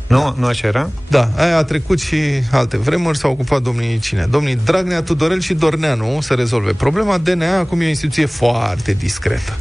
Nu? Nu așa era? Da, aia a trecut și alte vremuri, s-au ocupat domnii cine? Domnii Dragnea, Tudorel și Dorneanu să rezolve problema. DNA acum e o instituție foarte discretă.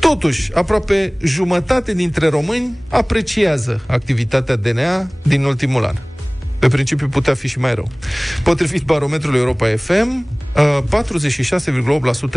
Totuși, aproape jumătate dintre români apreciază activitatea DNA din ultimul an. Pe principiu putea fi și mai rău. Potrivit barometrului Europa FM, uh,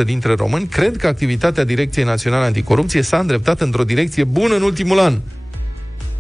46,8% dintre români cred că activitatea Direcției Naționale Anticorupție s-a îndreptat într-o direcție bună în ultimul an.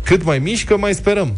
Cât mai mișcă, mai sperăm.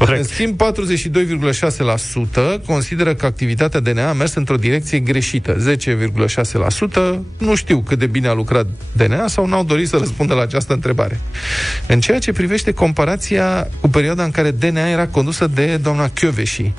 În Corect. schimb, 42,6% consideră că activitatea DNA a mers într-o direcție greșită. 10,6% nu știu cât de bine a lucrat DNA sau n-au dorit să răspundă la această întrebare. În ceea ce privește comparația cu perioada în care DNA era condusă de doamna Chioveși,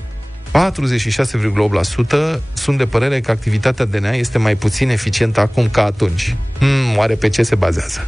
46,8% sunt de părere că activitatea DNA este mai puțin eficientă acum ca atunci. Hmm, oare pe ce se bazează?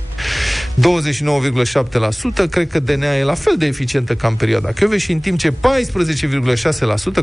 29,7% cred că DNA e la fel de eficientă ca în perioada Chioveși, în timp ce 14,6%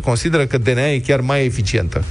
consideră că DNA e chiar mai eficientă.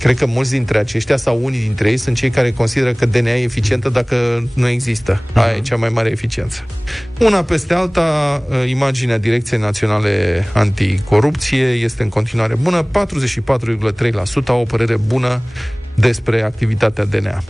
Cred că mulți dintre aceștia sau unii dintre ei sunt cei care consideră că DNA e eficientă dacă nu există. Aia e cea mai mare eficiență. Una peste alta, uh, imaginea Direcției Naționale Anticorupție este în continuare bună. 44,3% au o părere bună despre activitatea DNA.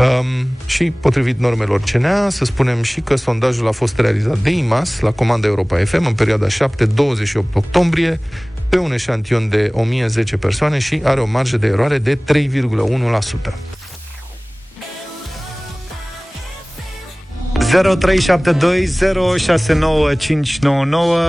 Um, și, potrivit normelor CNA, să spunem și că sondajul a fost realizat de IMAS la comanda Europa FM în perioada 7-28 octombrie pe un eșantion de 1010 persoane și are o marjă de eroare de 3,1%.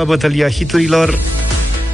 0372069599 Bătălia hiturilor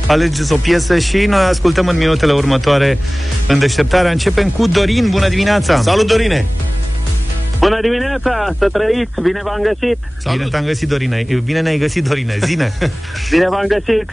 Alegeți o piesă și noi ascultăm în minutele următoare în deșteptarea. Începem cu Dorin. Bună dimineața! Salut, Dorine! Bună dimineața, să trăiți, bine v-am găsit. Bine te-am găsit, Dorina. Bine ne-ai găsit, Dorine. Zine. Bine v-am găsit.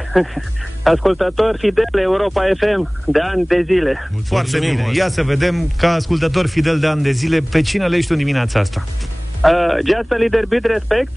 Ascultător fidel Europa FM de ani de zile. Foarte bine. Ia să vedem, ca ascultător fidel de ani de zile, pe cine alegi tu în dimineața asta? Uh, Just a Leader Bid Respect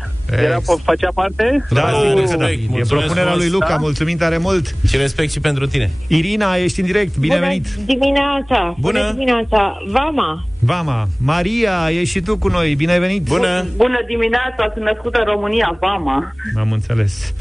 era, făcea parte. Da, Oh, sigur că da. respect. E Mulțumesc propunerea frumos. lui Luca. Da. Mulțumim tare mult. Și respect și pentru tine. Irina, ești în direct. Bine venit. Bună dimineața! Bună. dimineața! Vama! Vama. Maria, ești și tu cu noi. Bine ai venit. Bună! Bună dimineața, sunt născută în România, Vama. Am înțeles.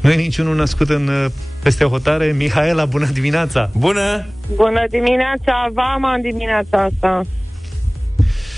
Nu e niciunul născut în uh, peste hotare. Mihaela, bună dimineața. Bună! Bună dimineața! Vama în dimineața asta!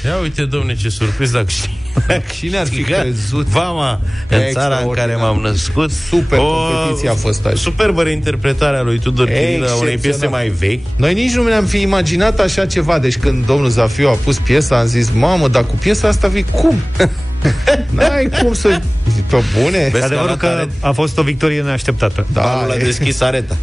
Ia uite, domne, ce surpriz dacă știi. Cine ar fi crezut? Vama, în țara în care Extraordinar. m-am născut. Super competiție a fost azi. Superbă reinterpretarea lui Tudor Chirilă a unei piese Excepțional. mai vechi. Noi nici nu ne-am fi imaginat așa ceva. Deci când domnul Zafiu a pus piesa, am zis, mamă, dar cu piesa asta vii cum? N-ai cum să... Pe bune? Vezi Adevărul că a luat că a fost o victorie neașteptată. Da, Balul a e- deschis areta.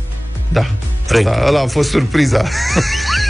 da. Frank. da, ăla a fost surpriza.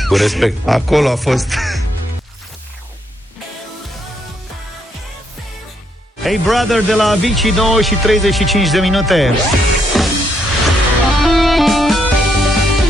Cu respect. Acolo a fost. Hey Brother de la Avicii 9 și 35 de minute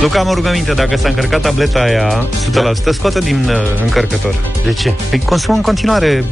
Luca, am o rugăminte, dacă s-a încărcat tableta aia 100%, da. scoată din uh, încărcător. De ce? Îi consumă în continuare.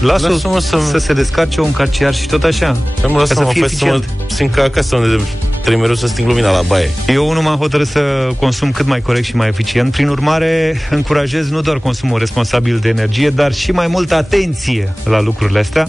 Lasă-o Lasă-mă să- să se descarce un carciar și tot așa. Să mă Ca lasă să mă fie fac să mă eficient. simt ca acasă unde trebuie mereu să sting lumina la baie. Eu nu m-am hotărât să consum cât mai corect și mai eficient. Prin urmare, încurajez nu doar consumul responsabil de energie, dar și mai multă atenție la lucrurile astea.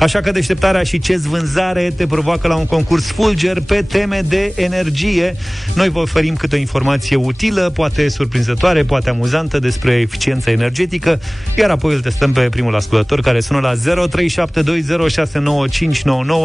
Așa că deșteptarea și ce vânzare te provoacă la un concurs fulger pe teme de energie. Noi vă oferim câte o informație utilă, poate surprinzătoare, poate amuzantă despre eficiența energetică, iar apoi îl testăm pe primul ascultător care sună la 0372069599,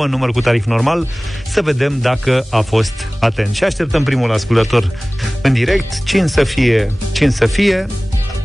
număr cu tarif normal, să vedem dacă a fost atent. Și așteptăm primul ascultător în direct. Cine să fie? Cine să fie?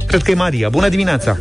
Cred că e Maria. Bună dimineața!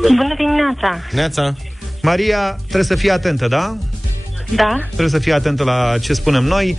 Bună dimineața! Neața. Maria, trebuie să fii atentă, da? Da. Trebuie să fii atentă la ce spunem noi.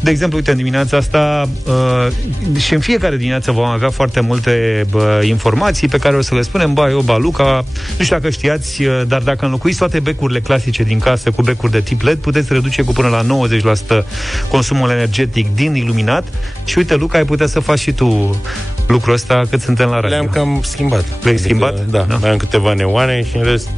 De exemplu, uite, în dimineața asta uh, și în fiecare dimineață vom avea foarte multe bă, informații pe care o să le spunem, ba, eu, ba, Luca, nu știu dacă știați, uh, dar dacă înlocuiți toate becurile clasice din casă cu becuri de tip LED, puteți reduce cu până la 90% consumul energetic din iluminat și uite, Luca, ai putea să faci și tu lucrul ăsta cât suntem la radio. Le-am cam schimbat. Le-ai schimbat? Da, Da. mai am câteva neoane și în rest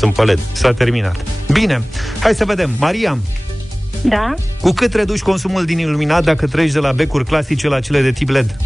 sunt pe LED. S-a terminat. Bine, hai să vedem. Maria, Da. cu cât reduci consumul din iluminat dacă treci de la becuri clasice la cele de tip LED?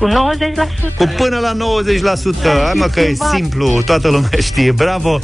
Cu 90%. Cu până la 90%. Hai mă că e simplu, toată lumea știe. Bravo!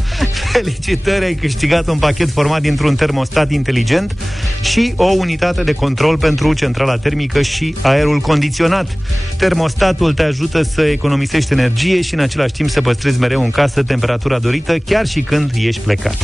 Felicitări, ai câștigat un pachet format dintr-un termostat inteligent și o unitate de control pentru centrala termică și aerul condiționat. Termostatul te ajută să economisești energie și în același timp să păstrezi mereu în casă temperatura dorită, chiar și când ești plecat.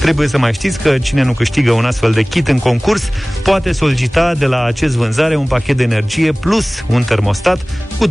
Trebuie să mai știți că cine nu câștigă un astfel de kit în concurs poate solicita de la acest vânzare un pachet de energie plus un termostat cu 20%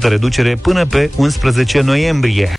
reducere până pe 11 noiembrie.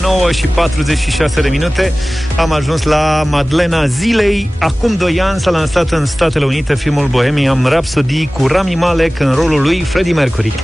9 și 46 de minute Am ajuns la Madlena Zilei Acum 2 ani s-a lansat în Statele Unite Filmul Bohemian Rhapsody Cu Rami Malek în rolul lui Freddie Mercury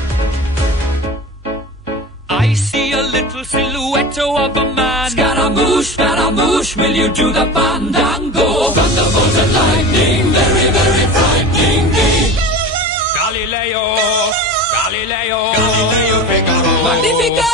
I see a little silhouette of a man. Scaramouche, Scaramouche, will you do the fandango? Thunderbolt and lightning, very, Galileo, Galileo Figaro. Magnifico!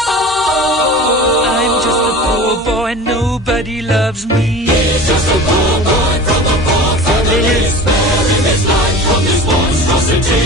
I'm just a poor boy, nobody loves me. He's just a poor boy from a poor family. Sparing his life from this monstrosity.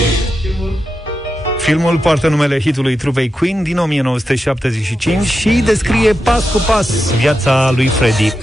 Filmul poartă numele hitului trupei Queen din 1975 și descrie pas cu pas viața lui Freddie.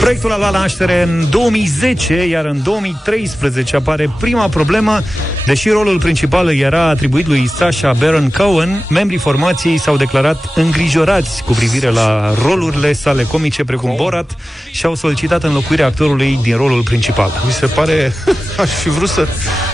Proiectul a luat naștere în 2010, iar în 2013 apare prima problemă. Deși rolul principal îi era atribuit lui Sasha Baron Cohen, membrii formației s-au declarat îngrijorați cu privire la rolurile sale comice precum Borat și au solicitat înlocuirea actorului din rolul principal. Mi se pare... Aș fi vrut să...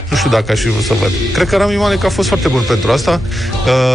Nu știu dacă aș fi vrut să văd. Cred că Rami Malek a fost foarte bun pentru asta.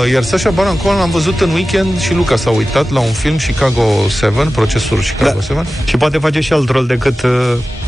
Uh, iar Sasha Baron Cohen l-am văzut în weekend și Luca s-a uitat la un film Chicago 7, procesul Chicago Da. 7. Și poate face și alt rol decât uh,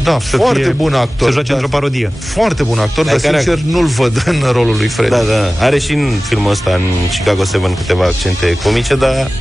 Da, să foarte fie, bun actor. Să joace dar- într-o parodie. Foarte bun actor, Da, dar care- sincer nu-l văd în rolul lui Freddy. Da, da. Are și în filmul ăsta, în Chicago 7, câteva accente comice, dar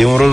e un rol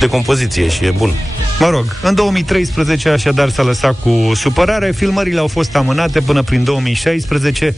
de compoziție și e bun. Mă rog, în 2013 așadar s-a lăsat cu supărare. Filmările au fost amânate până prin 2016,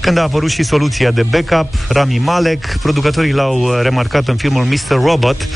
când a apărut și soluția de backup, Rami Malek. Producătorii l-au uh, remarcat în filmul Mr. Robot,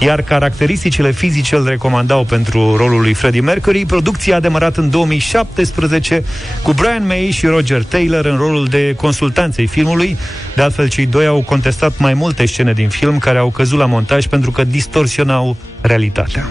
iar caracteristicile fizice îl recomandau pentru rolul lui Freddie Mercury. Producția a demarat în 2017 cu Brian May și Roger Taylor în rolul de consultanței filmului. De altfel, cei doi au contestat mai multe scene din film care au căzut la montaj pentru că distorsionau realitatea.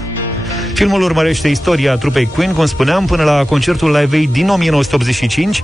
Filmul urmărește istoria trupei Queen, cum spuneam, până la concertul Live Aid din 1985.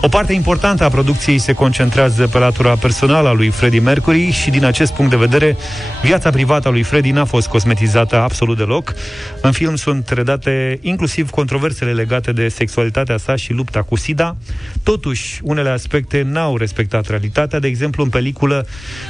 O parte importantă a producției se concentrează pe latura personală a lui Freddie Mercury și din acest punct de vedere, viața privată a lui Freddie n-a fost cosmetizată absolut deloc. În film sunt redate inclusiv controversele legate de sexualitatea sa și lupta cu SIDA. Totuși, unele aspecte n-au respectat realitatea. De exemplu, în peliculă,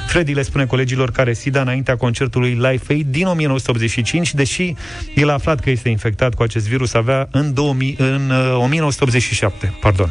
Freddie le spune colegilor care SIDA înaintea concertului Live Aid din 1985, deși el a aflat că este infectat cu acest virus avea în, 2000, în uh, 1987. Pardon.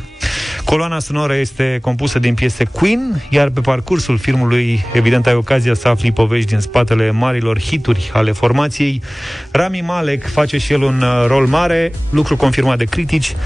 Coloana sonoră este compusă din piese Queen, iar pe parcursul filmului, evident, ai ocazia să afli povești din spatele marilor hituri ale formației. Rami Malek face și el un uh, rol mare, lucru confirmat de critici,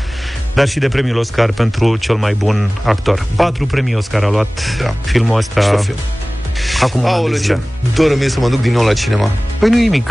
dar și de premiul Oscar pentru cel mai bun actor. Patru premii Oscar a luat Da. filmul ăsta Mișto film. Acum un an de Aoleu, zile. ce dor mie să mă duc din nou la cinema. Păi nu nimic.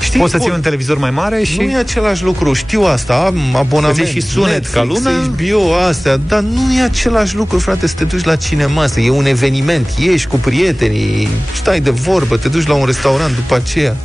Știi, Poți să ții bun. un televizor mai mare și... Nu e același lucru, știu asta, am abonament. Îți iei și sunet ca lumea. HBO, astea, dar nu e același lucru, frate, să te duci la cinema, să e un eveniment, ieși cu prietenii, stai de vorbă, te duci la un restaurant după aceea.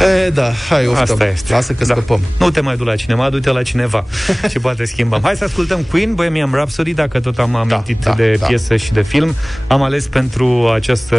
E, da, hai, oftăm. Asta este. Lasă că Da. scăpăm. Nu te mai du la cinema, du-te la cineva și poate schimbăm. Hai să ascultăm Queen, Bohemian Rhapsody, dacă tot am amintit da, de da. piesă și de film. Am ales pentru această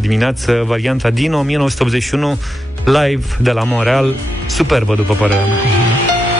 dimineață varianta din 1981 live de la Montreal. Superbă, după părerea mea.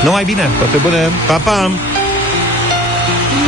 Numai bine! Toate bune! Pa, pa!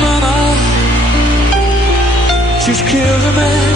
Mama just killed a man.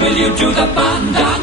will you do the bandana?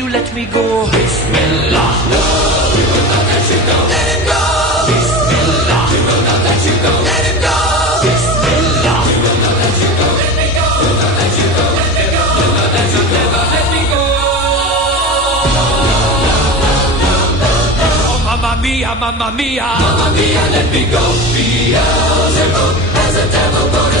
mamma mia. Mamma mia, let me go. Beelzebub has a devil go to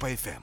Европа FM.